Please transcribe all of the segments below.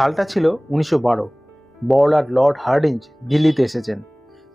সালটা ছিল উনিশশো বারো। বড়লাট লর্ড হার্ডিঞ্জ দিল্লিতে এসেছেন।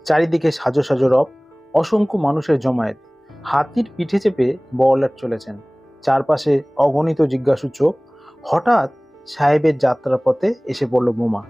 চারিদিকে সাজো সাজো রব, অসংখ্য মানুষের জমায়েত। হাতির পিঠে চেপে বড়লাট চলেছেন। চারপাশে অগণিত জিজ্ঞাসু চোখ। হঠাৎ সাহেবের যাত্রার পথে এসে পড়ল বোমা।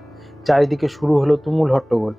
চারিদিকে শুরু হলো তুমুল হট্টগোল।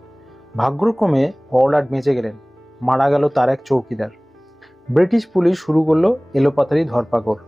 ভাগ্যক্রমে বড়লাট বেঁচে গেলেন। মারা গেল তার এক চৌকিদার। ব্রিটিশ পুলিশ শুরু করল এলোপাতারি ধরপাকড়।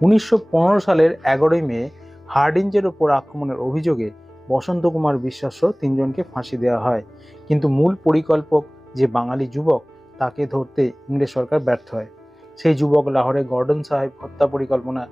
উনিশশো পনেরো সালের এগারোই মে হার্ডিঞ্জের ওপর আক্রমণের অভিযোগে বসন্ত কুমার বিশ্বাস তিনজনকে ফাঁসি দেওয়া হয়। কিন্তু মূল পরিকল্পক যে বাঙালি যুবক, তাকে ধরতে ইংরেজ সরকার ব্যর্থ হয়। সেই যুবক লাহোরে গর্ডন সাহেব হত্যা পরিকল্পনা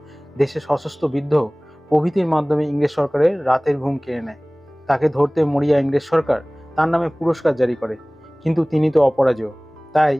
দেশে সশস্ত্র বিদ্রোহ প্রভৃতির মাধ্যমে ইংরেজ সরকারের রাতের ঘুম কেড়ে নেয়। তাকে ধরতে মরিয়া ইংরেজ সরকার তার নামে পুরস্কার জারি করে, কিন্তু তিনি তো অপরাজেয়। তাই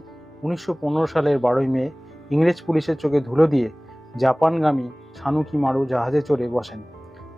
উনিশশো পনেরো সালের বারোই মে ইংরেজ পুলিশের চোখে ধুলো দিয়ে জাপানগামী সানুকি মারু জাহাজে চড়ে বসেন।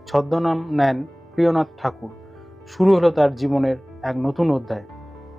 ছদ্মনাম নেন প্রিয়নাথ ঠাকুর। শুরু হলো তার জীবনের এক নতুন অধ্যায়।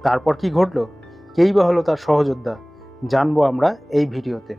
তারপর কি ঘটলো? কেই বা হলো তার সহযোদ্ধা? জানব আমরা এই ভিডিওতে।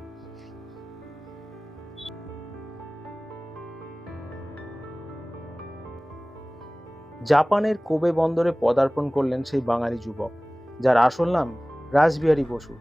জাপানের কোবে বন্দরে পদার্পণ করলেন সেই বাঙালি যুবক, যার আসল নাম রাসবিহারী বসু।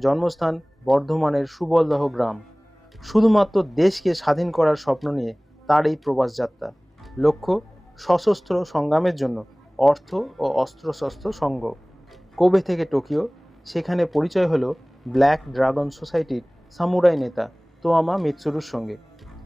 জন্মস্থান বর্ধমানের সুবলদহ গ্রাম। শুধুমাত্র দেশকে স্বাধীন করার স্বপ্ন নিয়ে তার এই প্রবাস যাত্রা। লক্ষ্য, সশস্ত্র সংগ্রামের জন্য অর্থ ও অস্ত্রশস্ত্র সংঘ কোবে থেকে টোকিও? সেখানে পরিচয় হলো ব্ল্যাক ড্রাগন সোসাইটির সামুরাই নেতা তোয়ামা মিৎসুরুর সঙ্গে।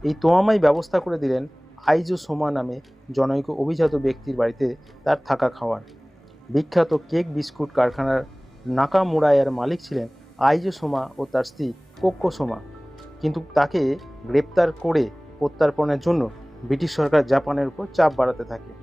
এই তোয়ামাই ব্যবস্থা করে দিলেন আইজো সোমা নামে জনৈক অভিজাত ব্যক্তির বাড়িতে তার থাকা খাওয়ার। বিখ্যাত কেক বিস্কুট কারখানার নাকামুরায়ার মালিক ছিলেন আইজো সোমা ও তার স্ত্রী কোক্কো সোমা। কিন্তু তাকে গ্রেপ্তার করে প্রত্যার্পণের জন্য ব্রিটিশ সরকার জাপানের উপর চাপ বাড়াতে থাকে।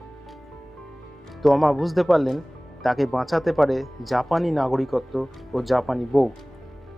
তোমা বুঝতে পারলেন, তাকে বাঁচাতে পারে জাপানি নাগরিকত্ব ও জাপানি বউ।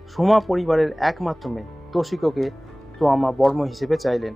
সোমা পরিবারের একমাত্র মেয়ে, তোশিকোকে তোয়ামা বর্ম হিসেবে চাইলেন।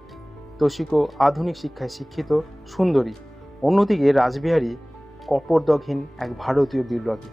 তোশিকো আধুনিক শিক্ষায় শিক্ষিত, সুন্দরী। অন্যদিকে রাজবিহারী কপর্দকহীন এক ভারতীয় বিপ্লবী।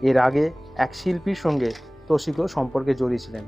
এর আগে এক শিল্পীর সঙ্গে তোশিকো সম্পর্কে জড়িয়েছিলেন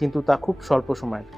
কিন্তু তা খুব স্বল্প সময়ের।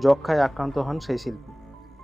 যক্ষায় আক্রান্ত হন সেই শিল্পী।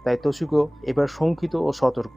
তাই তোশিকো এবার শঙ্কিত ও সতর্ক।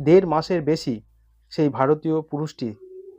দেড় মাসের বেশি সেই ভারতীয় পুরুষটি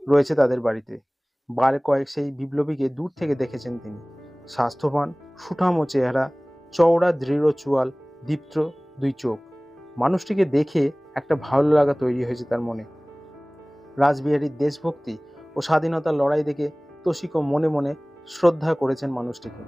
রয়েছে তাদের বাড়িতে। বার কয়েক সেই বিপ্লবীকে দূর থেকে দেখেছেন তিনি। স্বাস্থ্যবান, সুঠামো চেহারা, চওড়া, দৃঢ় চুয়াল, দীপ্ত দুই চোখ। মানুষটিকে দেখে একটা ভালো লাগা তৈরি হয়েছে তার মনে। রাসবিহারীর দেশভক্তি ও স্বাধীনতার লড়াই দেখে তোষিকো মনে মনে শ্রদ্ধা করেছেন মানুষটিকে।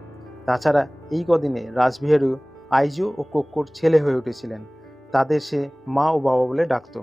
তাছাড়া এই কদিনে রাসবিহারীও আইজো ও কোক্কোর ছেলে হয়ে উঠেছিলেন। তাদের সে মা ও বাবা বলে ডাকত।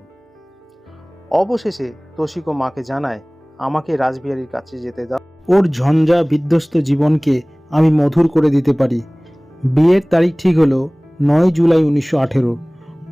অবশেষে তোষিকো মাকে জানায়, আমাকে রাসবিহারীর কাছে যেতে দাও। ওর ঝঞ্ঝা বিধ্বস্ত জীবনকে আমি মধুর করে দিতে পারি। বিয়ের তারিখ ঠিক হলো নয় জুলাই উনিশশো আঠেরো।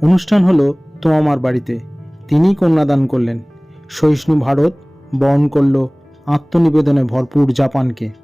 অনুষ্ঠান হলো তোমার বাড়িতে। তিনি কন্যাদান করলেন। সহিষ্ণু ভারত বরণ করল আত্মনিবেদনে ভরপুর জাপানকে।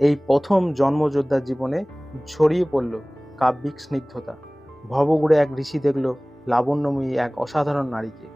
এই প্রথম জন্মযোদ্ধার জীবনে ছড়িয়ে পড়ল কাব্যিক স্নিগ্ধতা। ভবগুড়ে এক ঋষি দেখল লাবণ্যময়ী এক অসাধারণ নারীকে।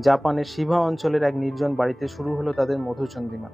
জাপানের শিভা অঞ্চলের এক নির্জন বাড়িতে শুরু হলো তাদের মধুচন্দ্রিমা।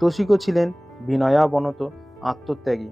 তোষিকো ছিলেন বিনয়াবনত আত্মত্যাগী।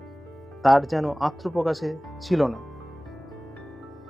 তার যেন আত্মপ্রকাশে ছিল না।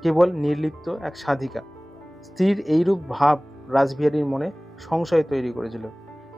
কেবল নির্লিপ্ত এক সাধিকা। স্ত্রীর এইরূপ ভাব রাজবিহারীর মনে সংশয় তৈরি করেছিল।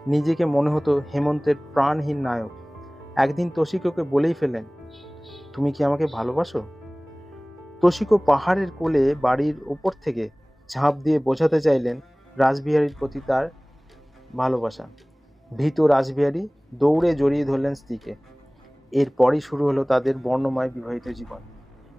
নিজেকে মনে হতো হেমন্তের প্রাণহীন নায়ক। একদিন তোষিকোকে বলেই ফেলেন তুমি কি আমাকে ভালোবাসো? তোষিকো পাহাড়ের কোলে বাড়ির ওপর থেকে ঝাঁপ দিয়ে বোঝাতে চাইলেন রাসবিহারীর প্রতি তার ভালোবাসা। ভীত রাসবিহারী দৌড়ে জড়িয়ে ধরলেন স্ত্রীকে। এরপরই শুরু হলো তাদের বর্ণময় বিবাহিত জীবন।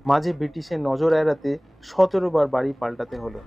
মাঝে ব্রিটিশের নজর এড়াতে সতেরো বার বাড়ি পাল্টাতে হলো।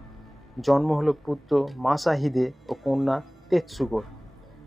জন্ম হলো পুত্র মাসাহিদে ও কন্যা তেৎসুগোর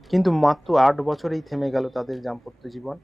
কিন্তু মাত্র আট বছরেই থেমে গেল তাদের দাম্পত্য জীবন।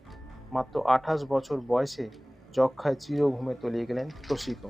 মাত্র আঠাশ বছর বয়সে যক্ষায় চিরঘুমে তলিয়ে গেলেন তোষিকো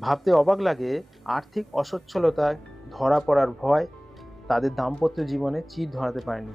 ভাবতে অবাক লাগে, আর্থিক অসচ্ছলতায় ধরা পড়ার ভয় তাদের দাম্পত্য জীবনে চির ধরাতে পারেনি।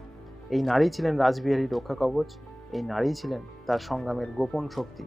এই নারী ছিলেন রাসবিহারীর রক্ষা কবচ, এই নারী ছিলেন তার সংগ্রামের গোপন শক্তি।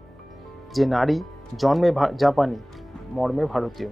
যে নারী জন্মে জাপানি, মর্মে ভারতীয়।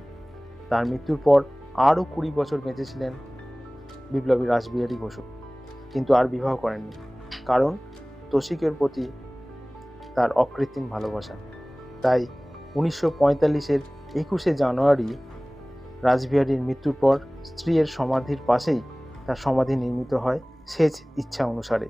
তার মৃত্যুর পর আরও কুড়ি বছর বেঁচেছিলেন বিপ্লবী রাসবিহারী বসু কিন্তু আর বিবাহ করেননি। কারণ তোষিকের প্রতি তার অকৃত্রিম ভালোবাসা। তাই উনিশশো পঁয়তাল্লিশের একুশে জানুয়ারি রাসবিহারীর মৃত্যুর পর স্ত্রীর সমাধির পাশেই তার সমাধি নির্মিত হয় সেচ ইচ্ছা অনুসারে।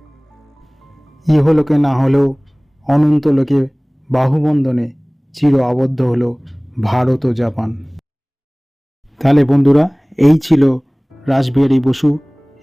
ইহলোকে না হলেও অনন্ত লোকে বাহুবন্ধনে চির আবদ্ধ হলো ভারত ও জাপান। তাহলে বন্ধুরা, এই ছিল রাসবিহারী বসু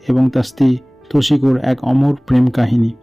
এবং তার স্ত্রী তোষিকোর এক অমর প্রেম কাহিনী।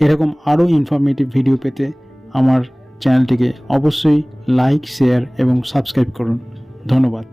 এরকম আরও ইনফরমেটিভ ভিডিও পেতে আমার চ্যানেলটিকে অবশ্যই লাইক শেয়ার এবং সাবস্ক্রাইব করুন। ধন্যবাদ।